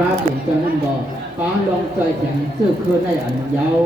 ปลาเปลี่ยนจังนั้นบอกปลาลองใจแข็งซื้อคืนในอันยาว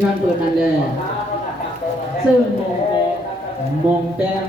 ย้อนเปิดนั่นแหละซื้อมองออกมองแดง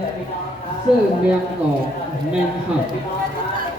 ซื้อเมียงออกแมงหับ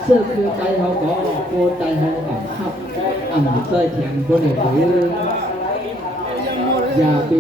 ซื้อคือใจเขาก็โกใจเขาก็หับอันใจแข็งบนเหตุหรืออย่าไป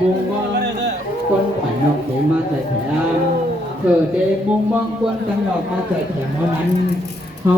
มุงมองคนผ่านนอกเดมาใจแข็งเธอเดมุงมองคนข้างนอกมาใจแข็งเท่านั้น เฮา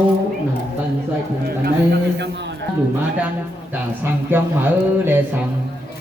นังตันใส่ถึงกันใน đủ ma đăng ta sang trong mở lệ sang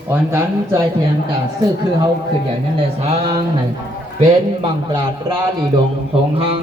hoàn tán ใจแทนตาซื้อคือเฮาคืออย่างนั้นและสร้างนั่นเป็นบังปราดราลีดงของหัง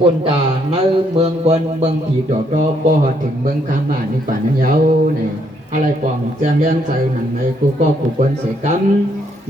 ปุ่นตาในเมืองกวนเมืองผีดอกดอกบ่ฮอดถึงเมืองคามานี่ป่านนั้นยาวนี่อะไรปองแจ้งเลี้ยงใจนั่นในกูก็กูควรเสียกรรม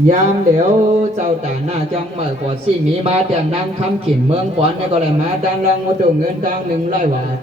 ยามเดี๋ยวเจ้าตาหน้าจ้องเมื่อกว่าสิมีมาเตียงนำคำขินเมืองขวานนี่ก็เลยมาดังลังมาดูเงินดังหนึ่งไร้อยบาท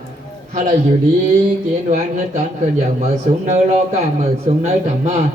hay là dù đi kiến đoán hết toán cơn giờ mở xuống nơi lo cả mở xuống nơi thẳm ma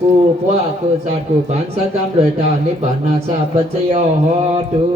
cu qua cu sa cu bán sa cam lời ta ni bản na sa ปัจจโยโหตุ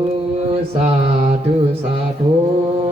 สาธุสาธุ